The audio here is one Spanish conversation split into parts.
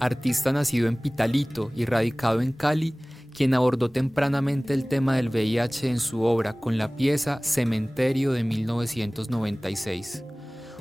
artista nacido en Pitalito y radicado en Cali, quien abordó tempranamente el tema del VIH en su obra con la pieza Cementerio de 1996,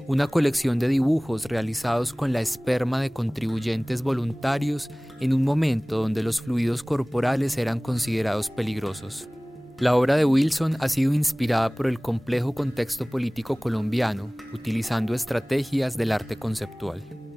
una colección de dibujos realizados con la esperma de contribuyentes voluntarios en un momento donde los fluidos corporales eran considerados peligrosos. La obra de Wilson ha sido inspirada por el complejo contexto político colombiano, utilizando estrategias del arte conceptual.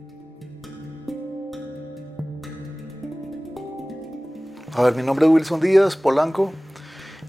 A ver, mi nombre es Wilson Díaz, Polanco.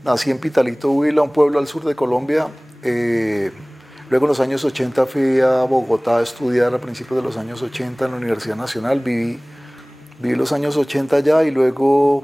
Nací en Pitalito, Huila, un pueblo al sur de Colombia. Eh, luego en los años 80 fui a Bogotá a estudiar a principios de los años 80 en la Universidad Nacional. Viví, viví los años 80 allá y luego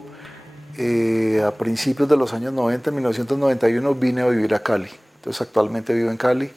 eh, a principios de los años 90, en 1991, vine a vivir a Cali. Entonces actualmente vivo en Cali.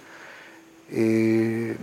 Eh,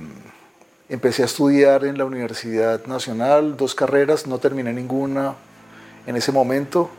empecé a estudiar en la Universidad Nacional, dos carreras, no terminé ninguna en ese momento.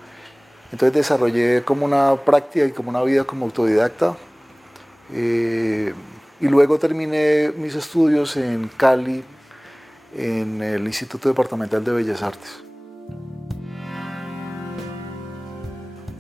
Entonces desarrollé como una práctica y como una vida como autodidacta. Eh, y luego terminé mis estudios en Cali, en el Instituto Departamental de Bellas Artes.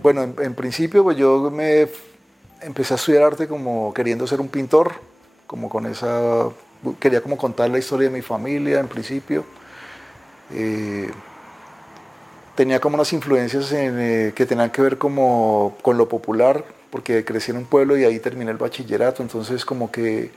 Bueno, en, principio pues yo me empecé a estudiar arte como queriendo ser un pintor, como con esa, quería como contar la historia de mi familia en principio. Eh, tenía como unas influencias eh, que tenían que ver como con lo popular, porque crecí en un pueblo y ahí terminé el bachillerato, entonces como que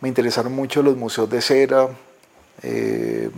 me interesaron mucho los museos de cera eh,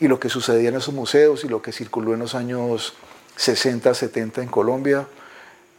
y lo que sucedía en esos museos y lo que circuló en los años 60, 70 en Colombia,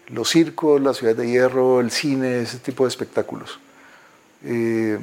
los circos, la ciudad de hierro, el cine, ese tipo de espectáculos. Eh,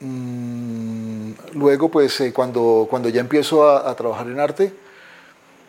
mm, luego, pues eh, cuando, cuando ya empiezo a, trabajar en arte,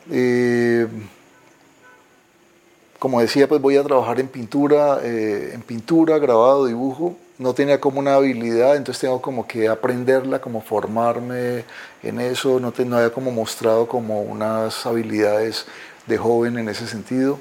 eh, como decía, pues voy a trabajar en pintura, en pintura, grabado, dibujo, no tenía como una habilidad, entonces tengo como que aprenderla, como formarme en eso, no, te, había como mostrado como unas habilidades de joven en ese sentido.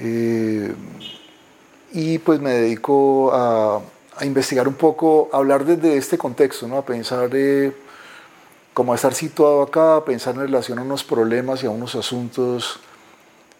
Eh, y pues me dedico a, investigar un poco, a hablar desde este contexto, ¿no? a pensar eh, como a estar situado acá, a pensar en relación a unos problemas y a unos asuntos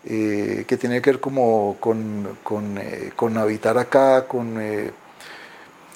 eh, que tienen que ver como con, con, con habitar acá, con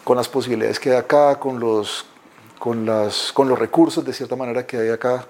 con las posibilidades que hay acá, con los, con, las, con los recursos de cierta manera que hay acá.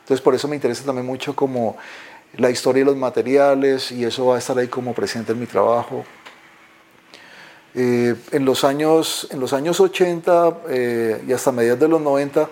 Entonces por eso me interesa también mucho como la historia y los materiales y eso va a estar ahí como presente en mi trabajo. Eh, en, los años, en los años 80 eh, y hasta mediados de los 90,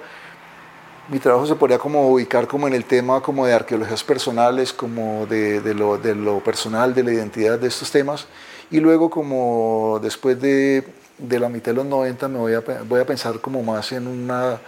mi trabajo se podría como ubicar como en el tema como de arqueologías personales, como de, lo, personal, de la identidad de estos temas. Y luego como después de de la mitad de los 90 me voy a, voy a pensar como más en una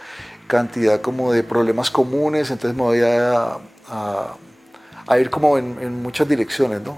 cantidad como de problemas comunes, entonces me voy a, a, ir como en, muchas direcciones, ¿no?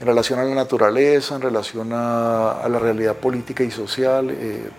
En relación a la naturaleza, en relación a, la realidad política y social eh,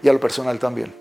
y a lo personal también.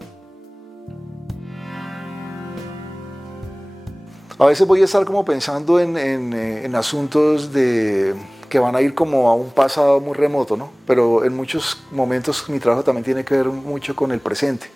A veces voy a estar como pensando en, en asuntos que van a ir como a un pasado muy remoto, ¿no? Pero en muchos momentos mi trabajo también tiene que ver mucho con el presente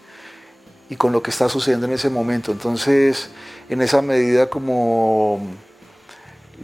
y con lo que está sucediendo en ese momento. Entonces, en esa medida como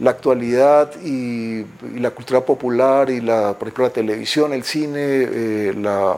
la actualidad y, la cultura popular y la, por ejemplo, la televisión, el cine, eh, la,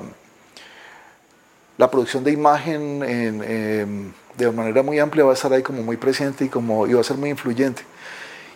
la, producción de imagen em, de manera muy amplia va a estar ahí como muy presente y, como, y va a ser muy influyente.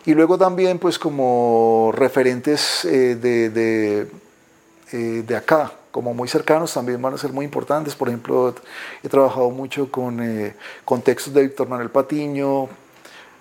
Y luego también pues como referentes eh, de, eh, de, acá, como muy cercanos, también van a ser muy importantes. Por ejemplo, he trabajado mucho con, eh, textos de Víctor Manuel Patiño,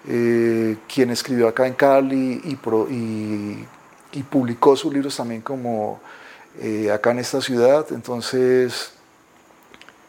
quien escribió acá en Cali y, publicó sus libros también como acá en esta ciudad. Entonces,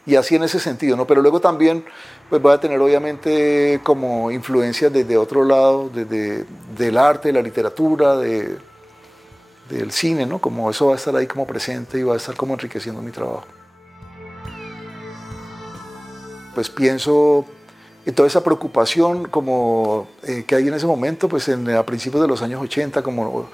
y así en ese sentido, ¿no? Pero luego también pues voy a tener obviamente como influencias desde otro lado, desde del arte, de la literatura, de, del cine, ¿no? Como eso va a estar ahí como presente y va a estar como enriqueciendo mi trabajo. Pues pienso en toda esa preocupación como eh, que hay en ese momento, pues en, a principios de los años 80, como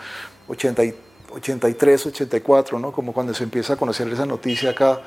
80 83, 84, ¿no? Como cuando se empieza a conocer esa noticia acá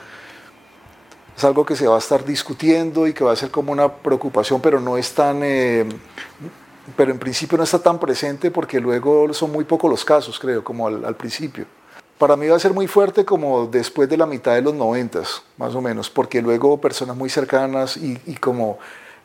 es algo que se va a estar discutiendo y que va a ser como una preocupación, pero no es tan, eh, pero en principio no está tan presente porque luego son muy pocos los casos, creo, como al, principio. Para mí va a ser muy fuerte como después de la mitad de los noventas, más o menos, porque luego personas muy cercanas y, como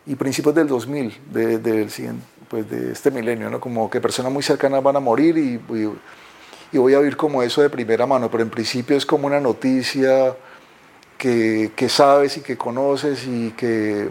y principios del 2000, de, del, pues de este milenio, ¿no? como que personas muy cercanas van a morir y, y, y voy a vivir como eso de primera mano, pero en principio es como una noticia que, sabes y que conoces y que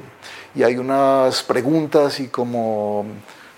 y hay unas preguntas y como,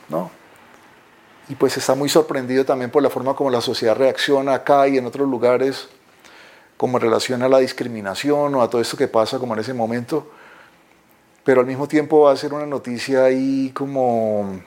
¿no? Y pues está muy sorprendido también por la forma como la sociedad reacciona acá y en otros lugares, como en relación a la discriminación o a todo esto que pasa como en ese momento. Pero al mismo tiempo va a ser una noticia ahí como,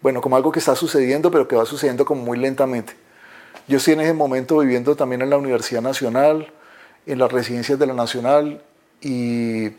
bueno, como algo que está sucediendo, pero que va sucediendo como muy lentamente. Yo estoy en ese momento viviendo también en la Universidad Nacional, en las residencias de la Nacional y,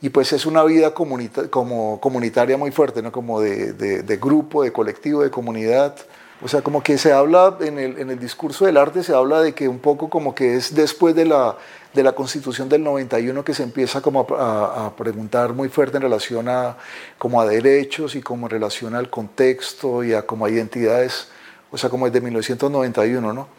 y pues es una vida como comunitaria muy fuerte, ¿no? como de, de, grupo, de colectivo, de comunidad. O sea, como que se habla en el, en el, discurso del arte, se habla de que un poco como que es después de la, de la constitución del 91 que se empieza como a, a, preguntar muy fuerte en relación a, como a derechos y como en relación al contexto y a como a identidades, o sea, como desde 1991, ¿no?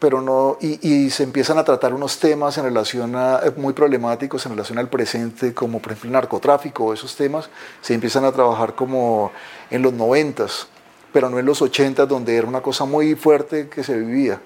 Pero no, y, se empiezan a tratar unos temas en relación a, eh, muy problemáticos en relación al presente, como por ejemplo el narcotráfico, esos temas, se empiezan a trabajar como en los noventas, pero no en los ochentas, donde era una cosa muy fuerte que se vivía.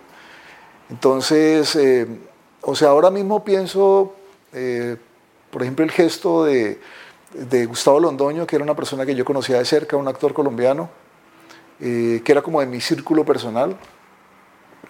Entonces, eh, o sea, ahora mismo pienso, eh, por ejemplo, el gesto de, de, Gustavo Londoño, que era una persona que yo conocía de cerca, un actor colombiano, que era como de mi círculo personal,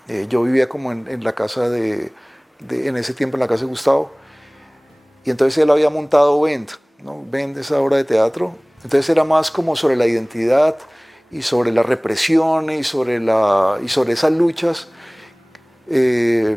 eh, yo vivía como en, la casa de, en ese tiempo en la casa de Gustavo, y entonces él había montado Vend, ¿no? Vend esa obra de teatro, entonces era más como sobre la identidad y sobre la represión y sobre, la, y sobre esas luchas, eh,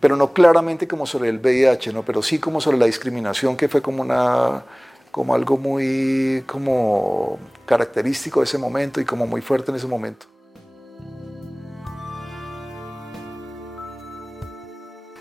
pero no claramente como sobre el VIH, ¿no? pero sí como sobre la discriminación que fue como una como algo muy como característico de ese momento y como muy fuerte en ese momento.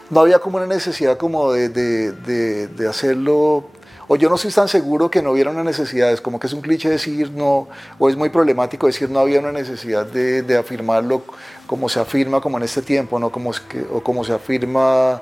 No había como una necesidad como de, de, de, hacerlo, o yo no estoy tan seguro que no hubiera una necesidad, es como que es un cliché decir no, o es muy problemático decir no había una necesidad de, afirmarlo como se afirma como en este tiempo, ¿no? como, o como se afirma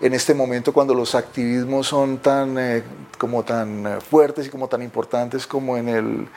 en este momento cuando los activismos son tan, eh, como tan eh, fuertes y como tan importantes como en, el,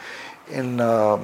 en, la,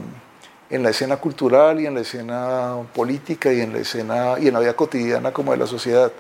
en la escena cultural y en la escena política y en la escena y en la vida cotidiana como de la sociedad.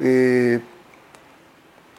Eh,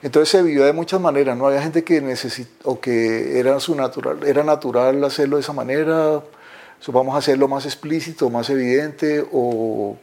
entonces se vivió de muchas maneras, ¿no? Había gente que o que era su natural, era natural hacerlo de esa manera, a hacerlo más explícito, más evidente, o,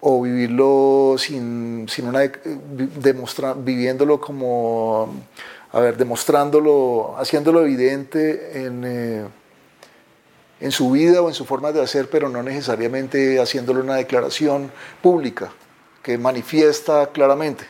o vivirlo sin, sin una demostra, viviéndolo como, a ver, demostrándolo, haciéndolo evidente en, eh, en su vida o en su forma de hacer, pero no necesariamente haciéndolo una declaración pública que manifiesta claramente.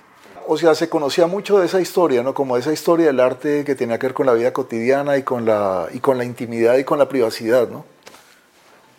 O sea, se conocía mucho de esa historia, ¿no? Como esa historia del arte que tenía que ver con la vida cotidiana y con la, y con la intimidad y con la privacidad, ¿no?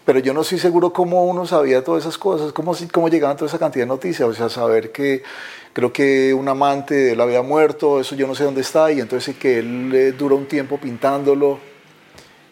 Pero yo no estoy seguro cómo uno sabía todas esas cosas, cómo, cómo llegaban toda esa cantidad de noticias. O sea, saber que creo que un amante de él había muerto, eso yo no sé dónde está, y entonces que él le duró un tiempo pintándolo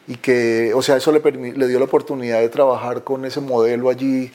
y que, o sea, eso le, le dio la oportunidad de trabajar con ese modelo allí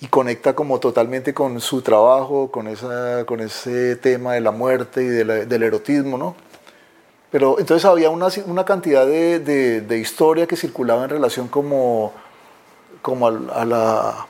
y conecta como totalmente con su trabajo, con, esa, con ese tema de la muerte y del erotismo, ¿no? Pero entonces había una, una cantidad de, de, historia que circulaba en relación como, como a, la...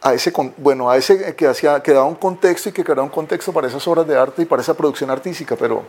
A ese, bueno, a ese que, hacía, que daba un contexto y que creaba un contexto para esas obras de arte y para esa producción artística, pero,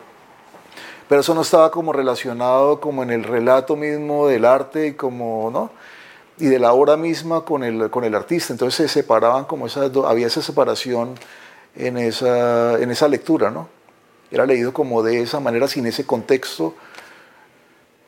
pero eso no estaba como relacionado como en el relato mismo del arte y como, ¿no? Y de la obra misma con el, con el artista. Entonces se separaban como esas dos, había esa separación en esa, en esa lectura, ¿no? Era leído como de esa manera, sin ese contexto.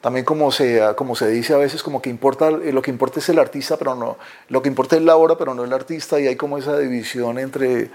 También como se, como se dice a veces, como que importa, lo que importa es el artista, pero no, lo que importa es la obra, pero no el artista, y hay como esa división entre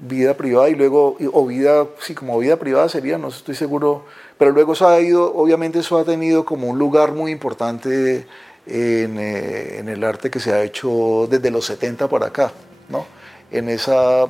vida privada y luego, o vida, sí, como vida privada sería, no estoy seguro, pero luego eso ha ido, obviamente eso ha tenido como un lugar muy importante en, eh, en el arte que se ha hecho desde los 70 para acá, ¿no? En esa,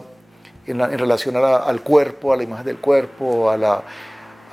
en, en relación a al cuerpo, a la imagen del cuerpo, a la,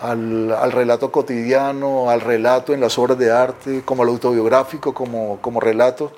al, al, relato cotidiano, al relato en las obras de arte, como al autobiográfico, como, como relato.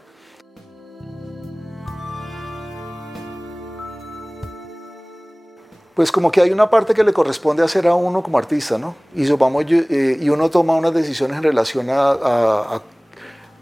pues como que hay una parte que le corresponde hacer a uno como artista, ¿no? Y, vamos, eh, y uno toma unas decisiones en relación a, a,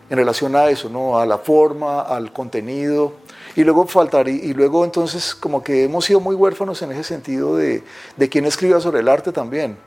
en relación a eso, ¿no? A la forma, al contenido. Y luego faltar, y, luego entonces como que hemos sido muy huérfanos en ese sentido de, de quién escriba sobre el arte también.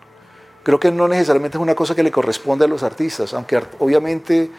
Creo que no necesariamente es una cosa que le corresponde a los artistas, aunque obviamente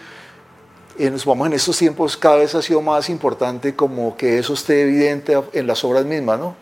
en, vamos, en estos tiempos cada vez ha sido más importante como que eso esté evidente en las obras mismas, ¿no?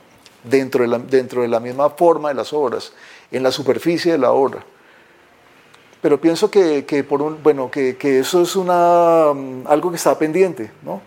dentro de, la, dentro de la misma forma de las obras, en la superficie de la obra. Pero pienso que, que por un, bueno, que, que, eso es una, mm, algo que está pendiente, ¿no?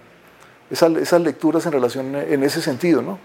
Esas, esas lecturas en relación en ese sentido, ¿no?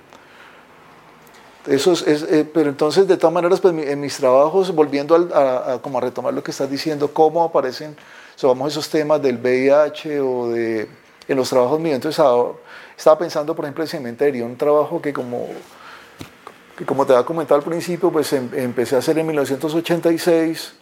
Eso es, eh, pero entonces, de todas maneras, pues, en mis trabajos, volviendo a, como a retomar lo que estás diciendo, cómo aparecen esos temas del VIH o de, en los trabajos míos. Entonces, estaba pensando, por ejemplo, en cementerio, un trabajo que como que como te había comentado al principio, pues em, empecé a hacer en 1986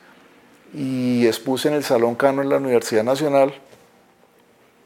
y expuse en el Salón Cano en la Universidad Nacional,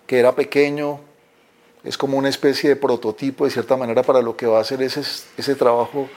que era pequeño, es como una especie de prototipo de cierta manera para lo que va a ser ese, ese trabajo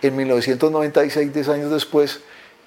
en 1996, 10 años después,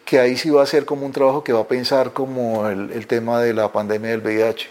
que ahí sí va a ser como un trabajo que va a pensar como el, tema de la pandemia del VIH.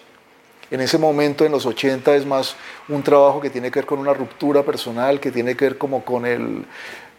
En ese momento, en los 80, es más un trabajo que tiene que ver con una ruptura personal, que tiene que ver como con el,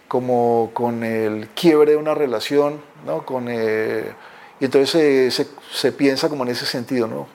como con el quiebre de una relación, ¿no? Con, eh, y entonces se, se, piensa como en ese sentido, ¿no?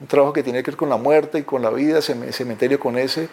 Un trabajo que tiene que ver con la muerte y con la vida, cementerio con ese.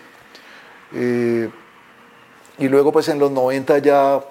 Eh, y luego pues en los 90 ya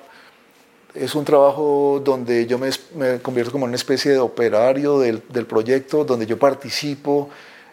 es un trabajo donde yo me, me convierto como en una especie de operario del, del proyecto, donde yo participo,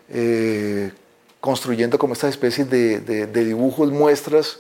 eh, construyendo como estas especies de, de, dibujos, muestras,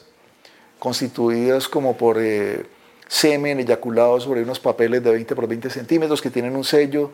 constituidas como por eh, semen eyaculado sobre unos papeles de 20 por 20 centímetros que tienen un sello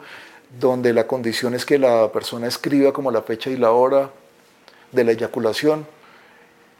donde la condición es que la persona escriba como la fecha y la hora de la eyaculación.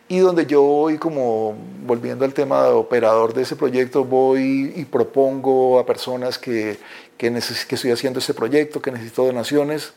Y donde yo voy como, volviendo al tema de operador de ese proyecto, voy y propongo a personas que, que, que estoy haciendo este proyecto, que necesito donaciones,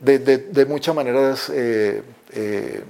de, de, muchas maneras, eh, eh,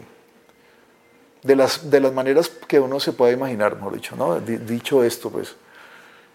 de, las, de las maneras que uno se puede imaginar, mejor dicho, ¿no? dicho esto, pues.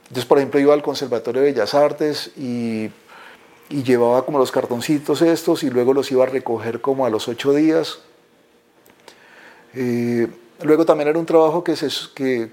Entonces, por ejemplo, iba al Conservatorio de Bellas Artes y, y, llevaba como los cartoncitos estos y luego los iba a recoger como a los ocho días. Eh, luego también era un trabajo que se, que,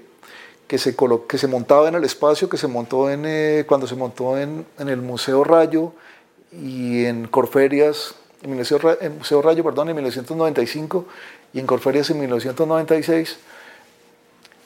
que se, que se montaba en el espacio, que se montó en, cuando se montó en, en el Museo Rayo, y en Corferias, en el Museo, Rayo, perdón, en 1995 y en Corferias en 1996,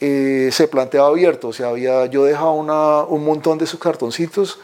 eh, se planteaba abierto, o sea, había, yo dejaba un montón de esos cartoncitos,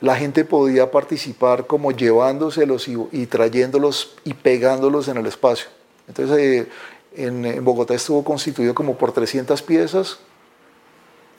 la gente podía participar como llevándoselos y, y trayéndolos y pegándolos en el espacio. Entonces, eh, en, en, Bogotá estuvo constituido como por 300 piezas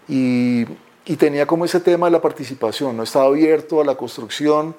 y, y tenía como ese tema de la participación, no estaba abierto a la construcción,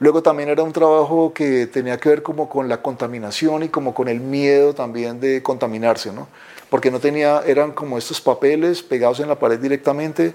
Luego también era un trabajo que tenía que ver como con la contaminación y como con el miedo también de contaminarse, ¿no? Porque no tenía, eran como estos papeles pegados en la pared directamente,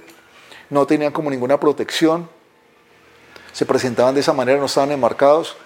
no tenían como ninguna protección, se presentaban de esa manera, no estaban enmarcados.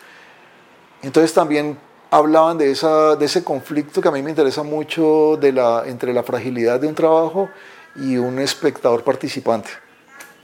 Entonces también hablaban de, esa, de ese conflicto que a mí me interesa mucho de la, entre la fragilidad de un trabajo y un espectador participante.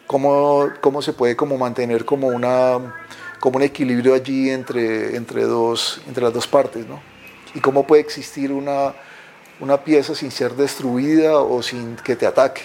Cómo, cómo se puede como mantener como una como un equilibrio allí entre, entre, dos, entre las dos partes, ¿no? Y cómo puede existir una, una pieza sin ser destruida o sin que te ataque,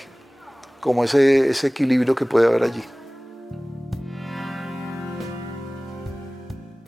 como ese, ese equilibrio que puede haber allí.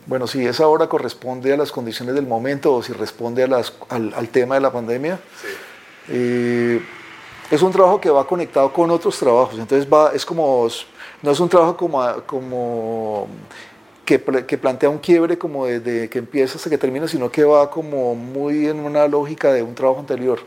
bueno, si esa obra corresponde a las condiciones del momento o si responde a las, al, tema de la pandemia. Eh, es un trabajo que va conectado con otros trabajos, entonces va, es como, no es un trabajo como, como que, plantea un quiebre como desde que empieza hasta que termina, sino que va como muy en una lógica de un trabajo anterior,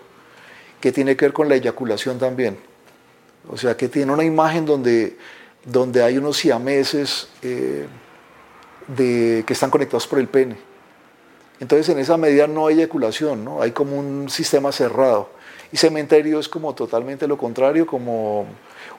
que tiene que ver con la eyaculación también. O sea, que tiene una imagen donde, donde hay unos siameses eh, que están conectados por el pene. Entonces, en esa medida no hay eyaculación, ¿no? hay como un sistema cerrado. Y cementerio es como totalmente lo contrario, como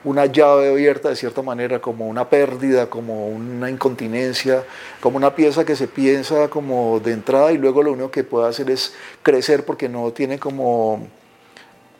una llave abierta de cierta manera, como una pérdida, como una incontinencia, como una pieza que se piensa como de entrada y luego lo único que puede hacer es crecer porque no tiene como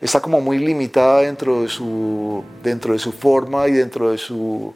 está como muy limitada dentro de su, dentro de su forma y dentro de su,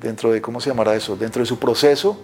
dentro de, ¿cómo se llamará eso? Dentro de su proceso,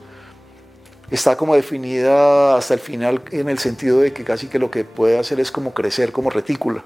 está como definida hasta el final en el sentido de que casi que lo que puede hacer es como crecer como retícula.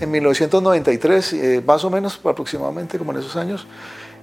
En 1993, eh, más o menos aproximadamente como en esos años,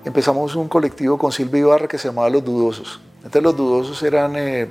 empezamos un colectivo con Silvia Ibarra que se llamaba Los Dudosos. Entonces los Dudosos eran... Eh,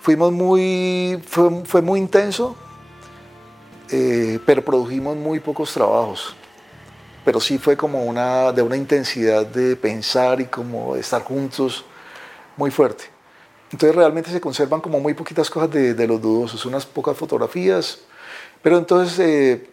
fuimos muy, fue, muy intenso, eh, pero produjimos muy pocos trabajos. Pero sí fue como una, de una intensidad de pensar y como de estar juntos muy fuerte. Entonces realmente se conservan como muy poquitas cosas de, los dudosos, unas pocas fotografías, pero entonces eh,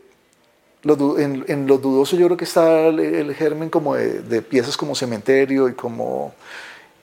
en, los dudosos yo creo que está el, germen como de, piezas como cementerio y como,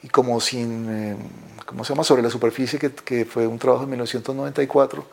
y como sin... Eh, ¿cómo se llama? Sobre la superficie, que, fue un trabajo de 1994,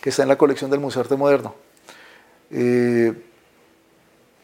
que está en la colección del Museo Arte Moderno. Eh,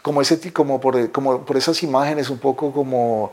como, ese, como, por, como por esas imágenes un poco como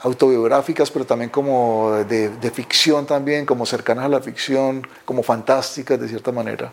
autobiográficas, pero también como de, ficción también, como cercanas a la ficción, como fantásticas de cierta manera,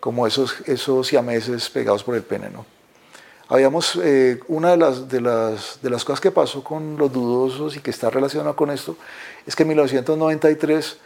como esos, esos siameses pegados por el pene, ¿no? Habíamos, eh, una de las, de, las, de las cosas que pasó con los dudosos y que está relacionada con esto, es que en 1993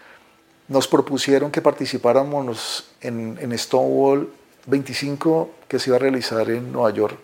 nos propusieron que participáramos en, en Stonewall 25 que se iba a realizar en Nueva York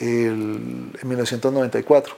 en 1994.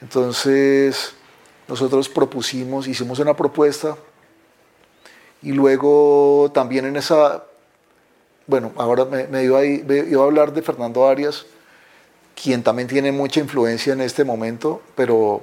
Entonces, nosotros propusimos, hicimos una propuesta y luego también en esa bueno, ahora me, iba, a, iba, a, hablar de Fernando Arias, quien también tiene mucha influencia en este momento, pero,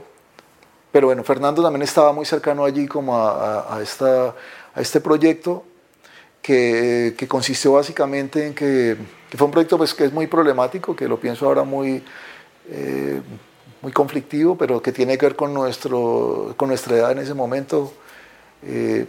pero bueno, Fernando también estaba muy cercano allí como a, esta, a este proyecto que, que, consistió básicamente en que, fue un proyecto pues, que es muy problemático, que lo pienso ahora muy, eh, muy conflictivo, pero que tiene que ver con, nuestro, con nuestra edad en ese momento. Eh,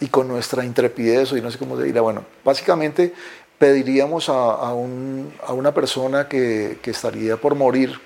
y con nuestra intrepidez, y no sé cómo se dirá, bueno, básicamente pediríamos a, una persona que, estaría por morir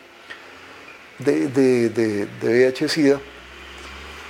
de, de, de, VIH-Sida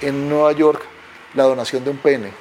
en Nueva York la donación de un pene.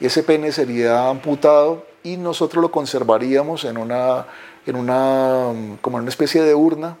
Y ese pene sería amputado y nosotros lo conservaríamos en una, en una, como una especie de urna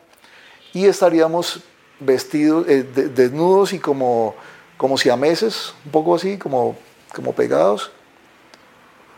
y estaríamos vestidos, eh, desnudos y como, como siameses, un poco así, como como pegados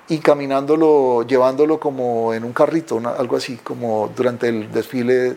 y caminándolo, llevándolo como en un carrito, algo así, como durante el desfile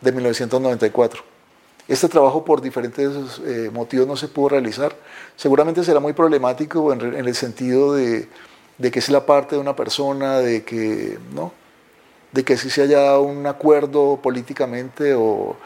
de 1994. Este trabajo por diferentes eh, motivos no se pudo realizar. Seguramente será muy problemático en, el sentido de, que es la parte de una persona, de que, ¿no? de que si se haya dado un acuerdo políticamente o,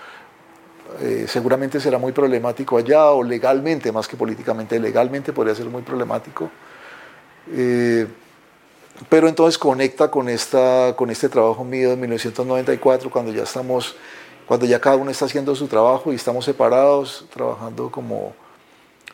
eh, seguramente será muy problemático allá o legalmente, más que políticamente, legalmente podría ser muy problemático. Eh, pero entonces conecta con, esta, con este trabajo mío de 1994, cuando ya estamos, cuando ya cada uno está haciendo su trabajo y estamos separados, trabajando como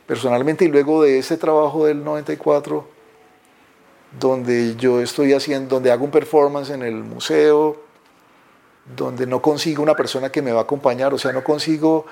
personalmente, y luego de ese trabajo del 94, donde yo estoy haciendo, donde hago un performance en el museo, donde no consigo una persona que me va a acompañar, o sea, no consigo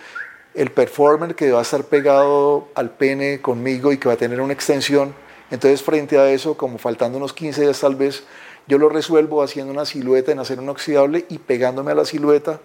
el performer que va a estar pegado al pene conmigo y que va a tener una extensión. Entonces, frente a eso, como faltando unos 15 días tal vez, yo lo resuelvo haciendo una silueta en hacer un oxidable y pegándome a la silueta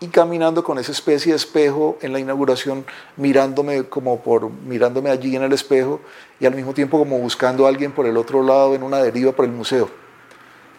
y caminando con esa especie de espejo en la inauguración, mirándome como por mirándome allí en el espejo y al mismo tiempo como buscando a alguien por el otro lado en una deriva por el museo.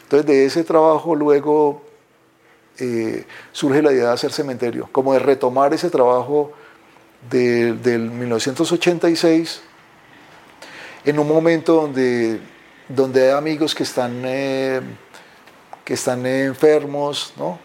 Entonces, de ese trabajo luego eh, surge la idea de hacer cementerio, como de retomar ese trabajo del 1986 en un momento donde, donde hay amigos que están, eh, que están enfermos, ¿no?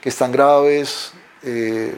que están graves, eh,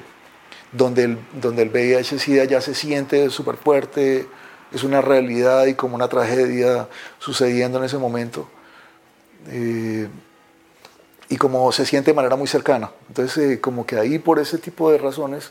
donde, el, donde el VIH-Sida ya se siente súper fuerte, es una realidad y como una tragedia sucediendo en ese momento. Eh, y como se siente de manera muy cercana. Entonces, como que ahí por ese tipo de razones,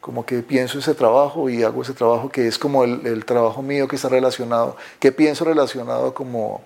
como que pienso ese trabajo y hago ese trabajo que es como el, trabajo mío que está relacionado, que pienso relacionado como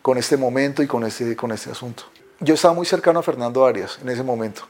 con este momento y con este, con este asunto. Yo estaba muy cercano a Fernando Arias en ese momento,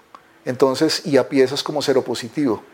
entonces, y a piezas como Cero Positivo,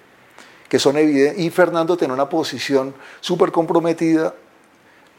que son evidentes, y Fernando tiene una posición súper comprometida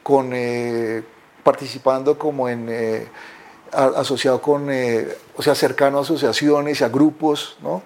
con, eh, participando como en, eh, asociado con, eh, o sea, cercano a asociaciones a grupos, ¿no?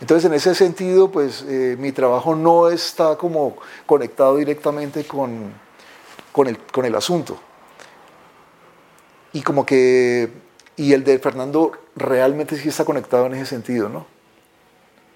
Entonces, en ese sentido, pues eh, mi trabajo no está como conectado directamente con, con, el, con el asunto. Y como que, y el de Fernando realmente sí está conectado en ese sentido, ¿no?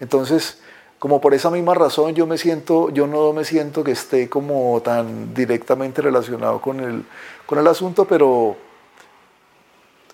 Entonces, como por esa misma razón yo me siento, yo no me siento que esté como tan directamente relacionado con el, con el asunto, pero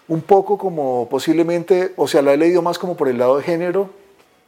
un poco como posiblemente, o sea, la he leído más como por el lado de género,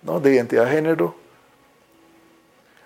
de identidad de género.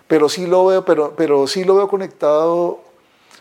Pero sí lo veo, pero, pero sí lo veo conectado,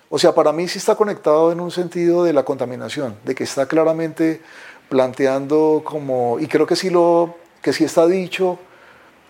o sea, para mí sí está conectado en un sentido de la contaminación, de que está claramente planteando como, y creo que sí, lo, que sí está dicho,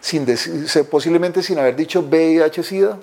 sin posiblemente sin haber dicho VIH-Sida,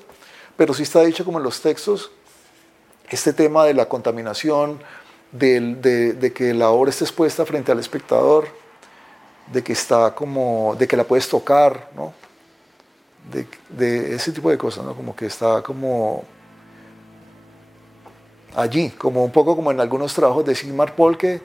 pero sí está dicho como en los textos, este tema de la contaminación, de, de que la obra esté expuesta frente al espectador, de que está como, de que la puedes tocar, ¿no? De, ese tipo de cosas, ¿no? Como que está como allí, como un poco como en algunos trabajos de Sigmar Paul que,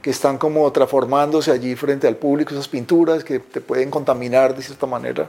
que están como transformándose allí frente al público, esas pinturas que te pueden contaminar de cierta manera,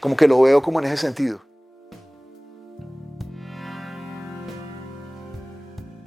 como que lo veo como en ese sentido.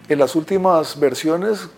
En las últimas versiones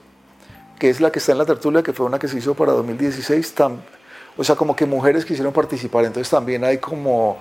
que es la que está en la tertulia, que fue una que se hizo para 2016, o sea, como que mujeres quisieron participar, entonces también hay como,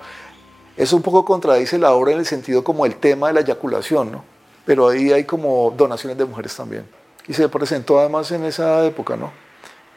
eso un poco contradice la obra en el sentido como el tema de la eyaculación, ¿no? Pero ahí hay como donaciones de mujeres también. Y se presentó además en esa época, ¿no?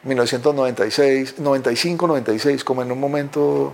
1996, 95, 96, como en un momento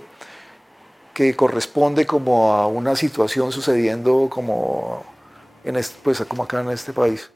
que corresponde como a una situación sucediendo como, en pues, como acá en este país.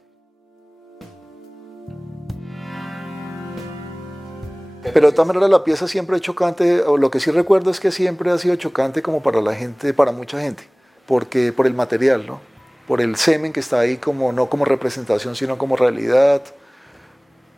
Pero de todas maneras la pieza siempre es chocante, o lo que sí recuerdo es que siempre ha sido chocante como para la gente, para mucha gente, porque por el material, ¿no? Por el semen que está ahí como no como representación, sino como realidad,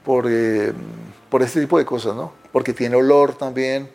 por, eh, por este tipo de cosas, ¿no? Porque tiene olor también,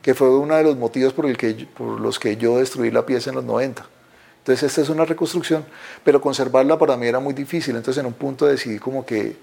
que fue uno de los motivos por, el que, por los que yo destruí la pieza en los 90. Entonces esta es una reconstrucción, pero conservarla para mí era muy difícil, entonces en un punto decidí como que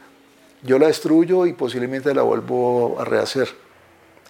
yo la destruyo y posiblemente la vuelvo a rehacer.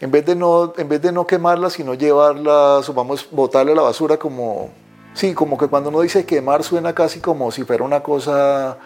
En vez de no, en vez de no quemarla, sino llevarla, vamos, botarla a la basura como, sí, como que cuando uno dice quemar suena casi como si fuera una cosa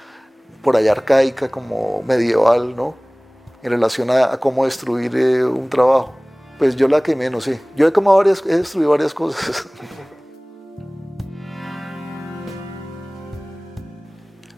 por allá arcaica, como medieval, ¿no? En relación a, cómo destruir eh, un trabajo. Pues yo la quemé, no sé. Yo he quemado varias, he destruido varias cosas.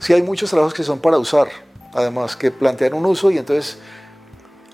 sí hay muchos trabajos que son para usar, además, que plantean un uso y entonces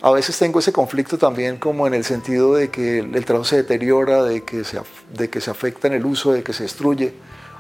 a veces tengo ese conflicto también como en el sentido de que el, trabajo se deteriora, de que se, de que se afecta en el uso, de que se destruye.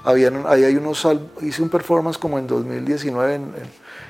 Habían, ahí hay unos hice un performance como en 2019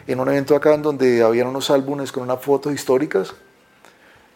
en, un evento acá en donde habían unos álbumes con unas fotos históricas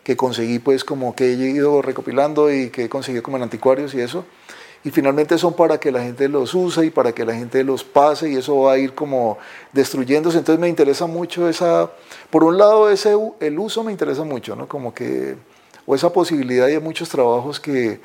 que conseguí pues como que he ido recopilando y que he conseguido como en anticuarios y eso y finalmente son para que la gente los use y para que la gente los pase y eso va a ir como destruyéndose. Entonces me interesa mucho esa, por un lado ese, el uso me interesa mucho, ¿no? Como que, o esa posibilidad y hay muchos trabajos que,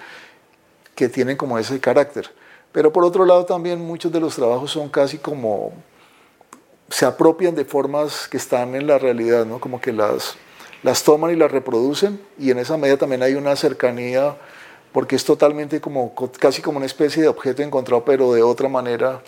que tienen como ese carácter. Pero por otro lado también muchos de los trabajos son casi como, se apropian de formas que están en la realidad, ¿no? Como que las, las toman y las reproducen y en esa medida también hay una cercanía porque es totalmente como, casi como una especie de objeto encontrado, pero de otra manera,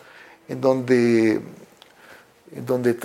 en donde donde,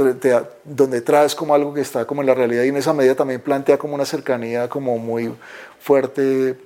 donde traes como algo que está como en la realidad y en esa medida también plantea como una cercanía como muy fuerte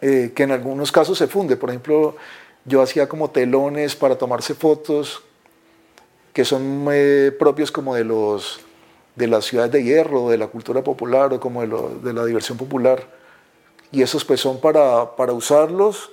eh, que en algunos casos se funde. Por ejemplo, yo hacía como telones para tomarse fotos que son eh, propios como de los de las ciudades de hierro, de la cultura popular o como de, de la diversión popular. Y esos pues son para, para usarlos.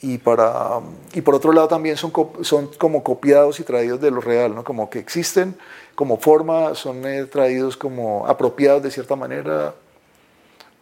Y, para, y por otro lado también son, son como copiados y traídos de lo real, ¿no? como que existen como forma, son eh, traídos como apropiados de cierta manera,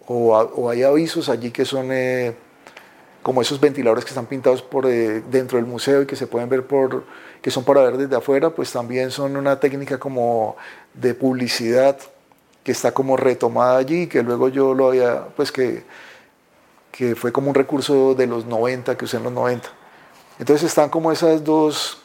o, hay avisos allí que son eh, como esos ventiladores que están pintados por eh, dentro del museo y que se pueden ver por, que son para ver desde afuera, pues también son una técnica como de publicidad que está como retomada allí, que luego yo lo había, pues que que fue como un recurso de los 90, que usé en los 90. Entonces están como esas dos,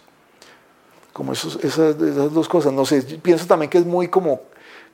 como esas, esas dos cosas. No sé, pienso también que es muy como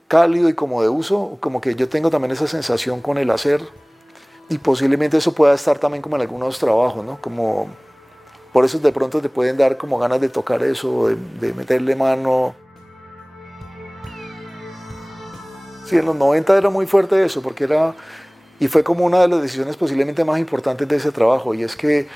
cálido y como de uso, como que yo tengo también esa sensación con el hacer y posiblemente eso pueda estar también como en algunos trabajos, ¿no? Como, por eso de pronto te pueden dar como ganas de tocar eso, de meterle mano. Sí, en los 90 era muy fuerte eso, porque era y fue como una de las decisiones posiblemente más importantes de ese trabajo, y es que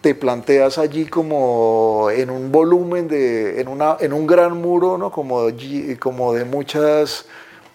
te planteas allí como en un volumen, de, en, una, en un gran muro, ¿no? como, de muchas,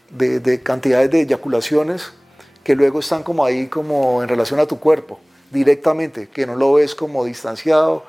de, de cantidades de eyaculaciones, que luego están como ahí como en relación a tu cuerpo, directamente, que no lo ves como distanciado,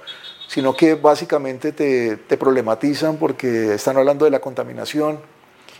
sino que básicamente te, te problematizan porque están hablando de la contaminación,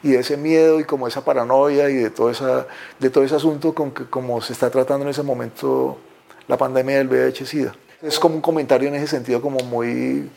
y de ese miedo y como esa paranoia y de todo, esa, de todo ese asunto con que como se está tratando en ese momento la pandemia del VIH-Sida. Es como un comentario en ese sentido como muy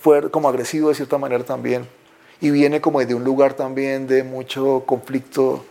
fuerte, como agresivo de cierta manera también. Y viene como desde un lugar también de mucho conflicto,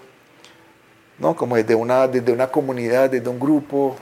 ¿no? como desde una, desde una comunidad, desde un grupo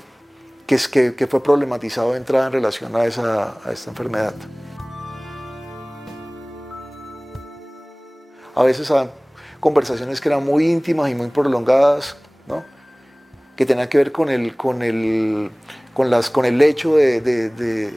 que, es, que, que fue problematizado de entrada en relación a, esa, a esta enfermedad. A veces conversaciones que eran muy íntimas y muy prolongadas, ¿no? que tenían que ver con el, con el, con las, con el hecho de, de,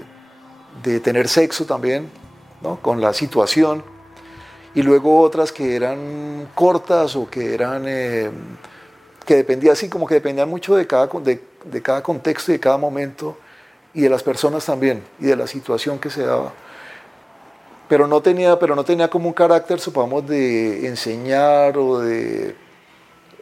de, tener sexo también, ¿no? con la situación, y luego otras que eran cortas o que eran, eh, que dependía así, como que dependían mucho de cada, de, de cada contexto y de cada momento, y de las personas también, y de la situación que se daba pero no tenía, pero no tenía como un carácter, supongamos, de enseñar o de,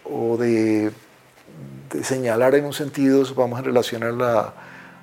o de, señalar en un sentido, supongamos, en relación a la,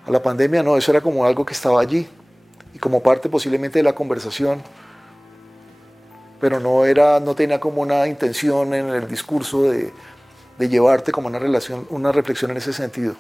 la pandemia, no, eso era como algo que estaba allí y como parte posiblemente de la conversación, pero no, era, no tenía como una intención en el discurso de, de llevarte como una, relación, una reflexión en ese sentido.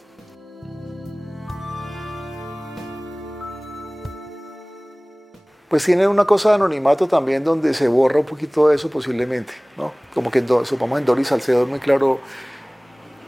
Pues tienen una cosa de anonimato también donde se borra un poquito eso posiblemente, ¿no? Como que supongamos en Doris Salcedo es muy claro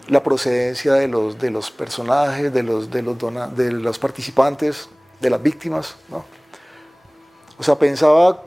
la procedencia de los, de los personajes, de los, de, los de los participantes, de las víctimas, ¿no? O sea, pensaba,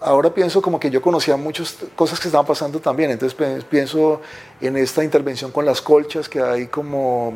ahora pienso como que yo conocía muchas cosas que estaban pasando también, entonces pienso en esta intervención con las colchas que hay como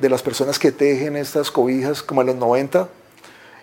de las personas que tejen estas cobijas como en los 90,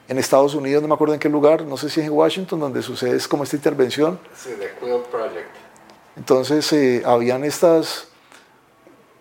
en Estados Unidos, no me acuerdo en qué lugar, no sé si es en Washington, donde sucede como esta intervención. Sí, The Quilt Project. Entonces, eh, habían estas,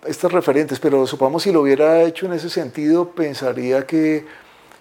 estas referentes, pero supongamos si lo hubiera hecho en ese sentido, pensaría que,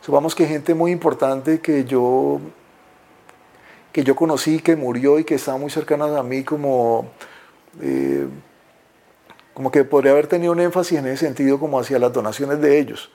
supongamos que gente muy importante que yo, que yo conocí, que murió y que estaba muy cercana a mí, como, eh, como que podría haber tenido un énfasis en ese sentido, como hacia las donaciones de ellos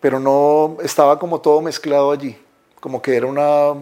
pero no estaba como todo mezclado allí, como que era una,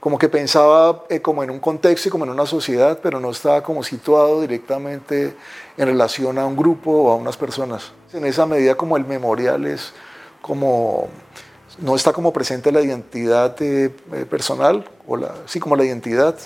como que pensaba eh, como en un contexto y como en una sociedad, pero no estaba como situado directamente en relación a un grupo o a unas personas. En esa medida como el memorial es como, no está como presente la identidad eh, eh, personal, o la, sí como la identidad,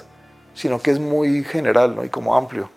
sino que es muy general ¿no? y como amplio.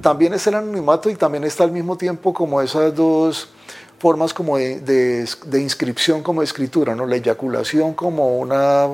También está el anonimato y también está al mismo tiempo como esas dos formas como de, de, inscripción como de escritura, ¿no? la eyaculación como, una,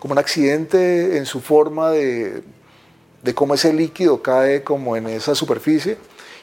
como un accidente en su forma de, de cómo ese líquido cae como en esa superficie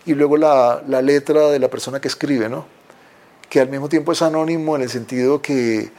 y luego la, la, letra de la persona que escribe, ¿no? que al mismo tiempo es anónimo en el sentido que,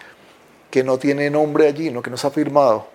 que no tiene nombre allí, ¿no? que no está firmado,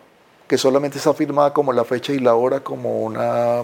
que solamente está firmada como la fecha y la hora como una...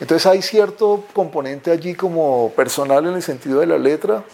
Entonces hay cierto componente allí como personal en el sentido de la letra,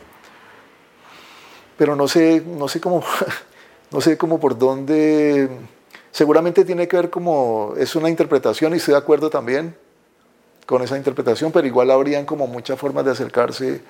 pero no sé, no sé cómo, no sé cómo por dónde, seguramente tiene que ver como, es una interpretación y estoy de acuerdo también con esa interpretación, pero igual habrían como muchas formas de acercarse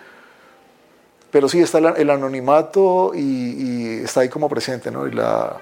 pero sí está el anonimato y, está ahí como presente, ¿no? Y la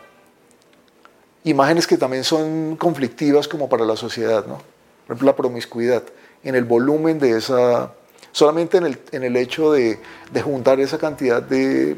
imágenes que también son conflictivas como para la sociedad, ¿no? Por ejemplo, la promiscuidad, en el volumen de esa, solamente en el, en el hecho de, de, juntar esa cantidad de,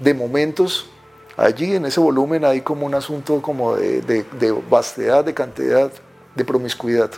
de, momentos, allí en ese volumen hay como un asunto como de, de vastedad, de cantidad, de promiscuidad.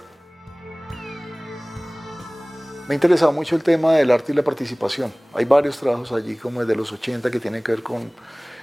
Me ha interesado mucho el tema del arte y la participación. Hay varios trabajos allí, como el de los 80, que tienen que ver con,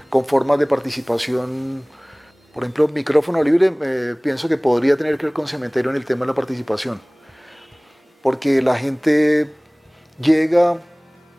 con formas de participación. Por ejemplo, micrófono libre, eh, pienso que podría tener que ver con cementerio en el tema de la participación. Porque la gente llega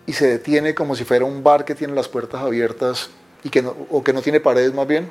y se detiene como si fuera un bar que tiene las puertas abiertas y que o que no tiene paredes más bien.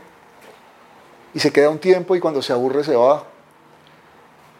Y se queda un tiempo y cuando se aburre se va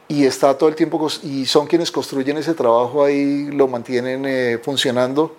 y está todo el tiempo, y son quienes construyen ese trabajo ahí, lo mantienen eh, funcionando.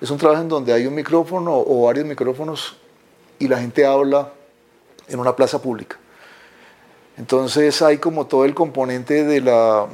Es un trabajo en donde hay un micrófono o varios micrófonos y la gente habla en una plaza pública. Entonces hay como todo el componente de la...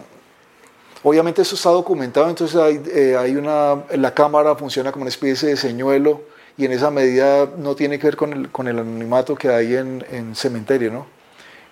Obviamente eso está documentado, entonces eh, hay una... La cámara funciona como una especie de señuelo y en esa medida no tiene que ver con el, con el anonimato que hay en, en cementerio, ¿no?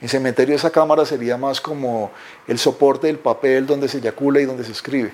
En cementerio esa cámara sería más como el soporte del papel donde se eyacula y donde se escribe.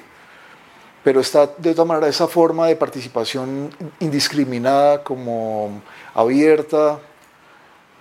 Pero está de todas manera esa forma de participación indiscriminada, como abierta.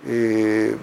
Eh,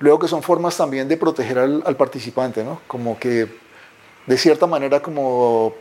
luego que son formas también de proteger al, participante, ¿no? Como que de cierta manera como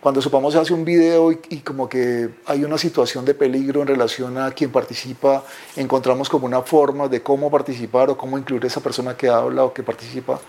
cuando supamos se hace un video y, como que hay una situación de peligro en relación a quien participa, encontramos como una forma de cómo participar o cómo incluir a esa persona que habla o que participa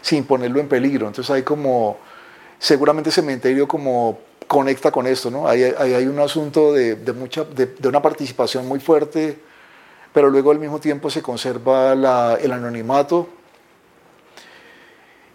sin ponerlo en peligro. Entonces hay como, seguramente Cementerio como conecta con esto, ¿no? Hay, hay, un asunto de, de mucha, de, una participación muy fuerte, pero luego al mismo tiempo se conserva el anonimato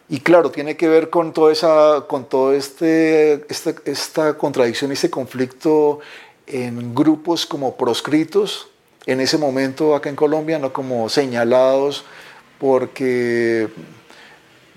y claro, tiene que ver con toda esa, con todo este, esta, esta contradicción, este conflicto en grupos como proscritos, en ese momento acá en Colombia, no como señalados, porque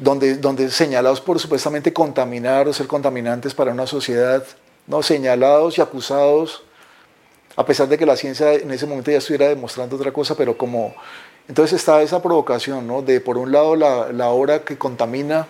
donde, donde señalados por supuestamente contaminar o ser contaminantes para una sociedad, no señalados y acusados, a pesar de que la ciencia en ese momento ya estuviera demostrando otra cosa, pero como entonces está esa provocación, ¿no? De por un lado la, la obra que contamina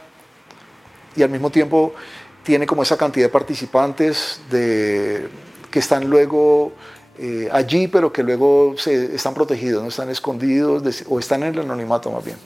y al mismo tiempo tiene como esa cantidad de participantes de, que están luego eh, allí, pero que luego se, están protegidos, no están escondidos o están en el anonimato más bien.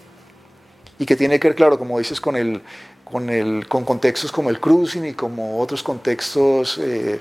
Y que tiene que ver, claro, como dices, con, el, con, el, con contextos como el cruising y como otros contextos eh,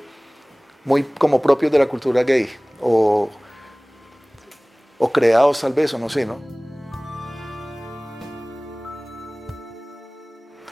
muy como propios de la cultura gay o o creados tal vez, o no sé, ¿no?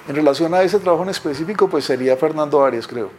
En relación a ese trabajo en específico, pues sería Fernando Arias, creo,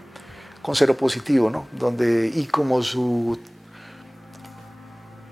con cero positivo, ¿no? Donde, y como su,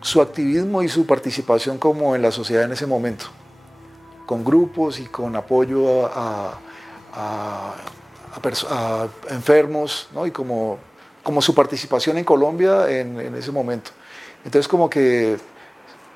su activismo y su participación como en la sociedad en ese momento, con grupos y con apoyo a, enfermos, ¿no? Y como, como su participación en Colombia en, en ese momento. Entonces como que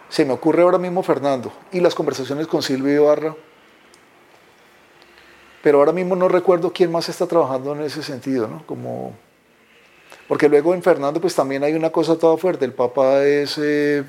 se me ocurre ahora mismo Fernando y las conversaciones con Silvio Ibarra, pero ahora mismo no recuerdo quién más está trabajando en ese sentido, ¿no? Como, porque luego en Fernando pues también hay una cosa toda fuerte, el papá es eh,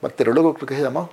bacteriólogo creo que se llama,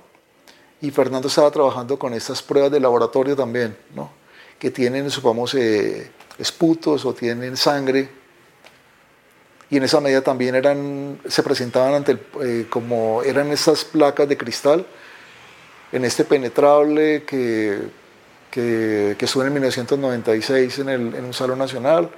y Fernando estaba trabajando con estas pruebas de laboratorio también, ¿no? Que tienen, supongamos, eh, esputos o tienen sangre. Y en esa medida también eran, se presentaban ante el, eh, como eran esas placas de cristal en este penetrable que, que, que estuvo en 1996 en, el, en, un salón nacional.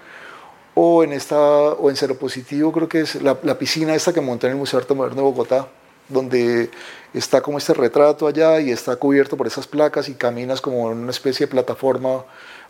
O en esta o en cero positivo creo que es la, piscina esta que monté en el Museo de Arte Moderno de Bogotá donde está como este retrato allá y está cubierto por esas placas y caminas como en una especie de plataforma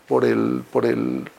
por el, por el,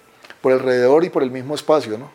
por alrededor y por el mismo espacio, ¿no?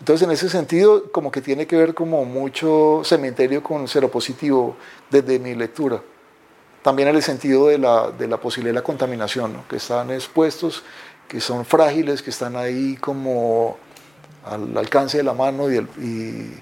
Entonces, en ese sentido, como que tiene que ver como mucho cementerio con cero positivo desde mi lectura. También en el sentido de la, de la posibilidad de la contaminación, ¿no? que están expuestos, que son frágiles, que están ahí como al alcance de la mano y,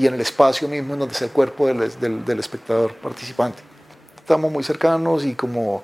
y en el espacio mismo en donde está el cuerpo del, del, del espectador participante. Estamos muy cercanos y como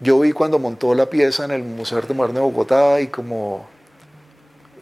yo vi cuando montó la pieza en el Museo de Arte Moderno de Bogotá y como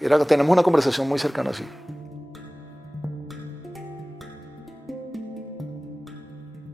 era, tenemos una conversación muy cercana así.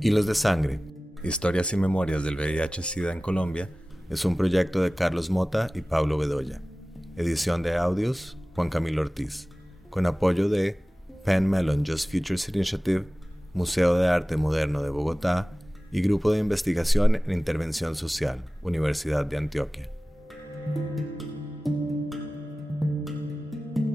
Hilos de Sangre, Historias y Memorias del VIH-Sida en Colombia, es un proyecto de Carlos Mota y Pablo Bedoya. Edición de audios, Juan Camilo Ortiz. Con apoyo de Penn Mellon Just Futures Initiative, Museo de Arte Moderno de Bogotá y Grupo de Investigación en Intervención Social, Universidad de Antioquia.